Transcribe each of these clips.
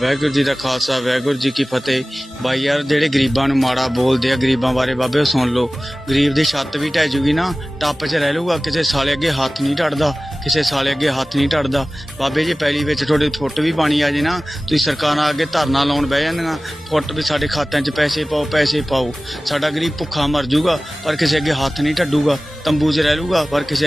ਵਾਹਿਗੁਰੂ ਜੀ ਦਾ ਖਾਲਸਾ, ਵਾਹਿਗੁਰੂ ਜੀ ਕੀ ਫਤਿਹ। ਬਾਈ ਯਾਰ, ਜਿਹੜੇ ਗਰੀਬਾਂ ਨੂੰ ਮਾੜਾ ਬੋਲਦੇ ਆ, ਗਰੀਬਾਂ ਬਾਰੇ ਬਾਬੇ ਉਹ ਸੁਣ ਲਓ। ਗਰੀਬ ਦੀ ਛੱਤ ਵੀ ਢਹਿ ਜੂਗੀ ਨਾ, ਟੱਪ 'ਚ ਰਹਿ ਲੂਗਾ ਕਿਸੇ ਸਾਲੇ ਅੱਗੇ ਹੱਥ ਨਹੀਂ ਟੜਦਾ, ਕਿਸੇ ਸਾਲੇ ਅੱਗੇ ਹੱਥ ਨਹੀਂ ਟੜਦਾ। ਬਾਬੇ ਜੀ ਪੈਲੀ ਵਿੱਚ ਤੁਹਾਡੇ ਫੁੱਟ ਵੀ ਪਾਣੀ ਆ ਜੇ ਨਾ, ਤੁਸੀਂ ਸਰਕਾਰਾਂ ਅੱਗੇ ਧਰਨਾ ਲਾਉਣ ਬਹਿ ਜਾਂਦੀਆਂ ਫੁੱਟ ਵੀ ਸਾਡੇ ਖਾਤਿਆਂ 'ਚ ਪੈਸੇ ਪਾਓ ਪੈਸੇ ਪਾਓ। ਸਾਡਾ ਗਰੀਬ ਭੁੱਖਾ ਮਰ ਜੂਗਾ, ਪਰ ਕਿਸੇ ਅੱਗੇ ਹੱਥ ਨਹੀਂ ਢੱਡੂਗਾ ਤੰਬੂ 'ਚ ਰਹਿ ਲੂਗਾ ਪਰ ਕਿਸੇ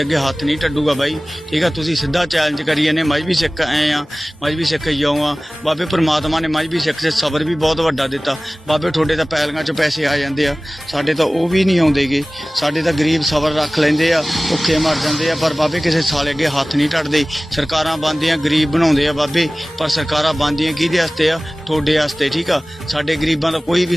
ਅੱਗੇ ਹੱਥ ਨਹੀਂ ਢੱਡੂਗਾ ਬਾਈ। ਠੀਕ ਆ, ਤੁਸੀਂ ਸਿੱਧਾ ਚੈਲੰਜ ਕਰੀਏ ਜਾਂਦੇ ਮਜਬੀ ਸਿੱਖ ਐ ਆ ਮਜਬੀ ਸਿੱਖ ਜਿਉਂ ਆ। ਬਾਬੇ ਪ੍ਰਮਾਤਮਾ ਨੇ ਮਜਬੀ ਸਿੱਖ ਤੇ ਸਬਰ ਵੀ ਬਹੁਤ ਵੱਡਾ ਦਿੱਤਾ। ਬਾਬੇ ਤੁਹਾਡੇ ਤਾਂ ਪੈਲੀਆਂ 'ਚ ਪੈਸੇ ਆ ਜਾਂਦੇ ਆ। ਸਾਡੇ ਤਾਂ ਉਹ ਵੀ ਨਹੀਂ ਆਉਂਦੇਗੇ। ਸਾਡੇ ਤਾਂ ਗਰੀਬ ਸਬਰ ਰੱਖ ਲੈਂਦੇ ਆ, ਭੁੱਖੇ ਮਰ ਜਾਂਦੇ ਆ, ਪਰ ਬਾਬੇ ਕਿਸੇ ਸਾਲੇ ਅੱਗੇ ਹੱਥ ਨਹੀਂ ਟੱਟਦੇ ਸਰਕਾਰਾਂ ਬੰਦੀਆਂ ਗਰੀਬ ਬਣਾਉਂਦੇ ਆ ਬਾਬੇ, ਪਰ ਸਰਕਾਰਾਂ ਬੰਦੀਆਂ ਕਿਹਦੇ ਵਾਸਤੇ ਆ? ਤੁਹਾਡੇ ਵਾਸਤੇ, ਠੀਕ ਆ? ਸਾਡੇ ਗਰੀਬਾਂ ਦਾ ਕੋਈ ਵੀ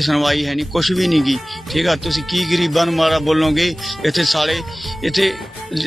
ਸੁਣਵਾਈ ਹੈ ਨਹੀਂ ਕੁਝ ਵੀ ਨਹੀਂ ਗੀ। ਠੀਕ ਆ? ਤੁਸੀਂ ਕੀ ਗਰੀਬਾਂ ਨੂੰ ਮਾਰਾ ਬੋਲੋਗੇ? ਇੱਥੇ ਸਾਲੇ, ਇੱਥੇ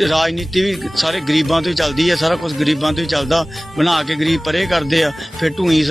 ਰਾਜਨੀਤੀ ਵੀ ਸਾਰੇ ਗਰੀਬਾਂ ਤੋਂ ਹੀ ਚੱਲਦੀ ਆ, ਸਾਰਾ ਕੁਝ ਗਰੀਬਾਂ ਤੋਂ ਹੀ ਚੱਲਦਾ। ਬਣਾ ਕੇ ਗਰੀਬ ਪਰੇ ਕਰਦੇ ਆ, ਫਿਰ ਢੂਈ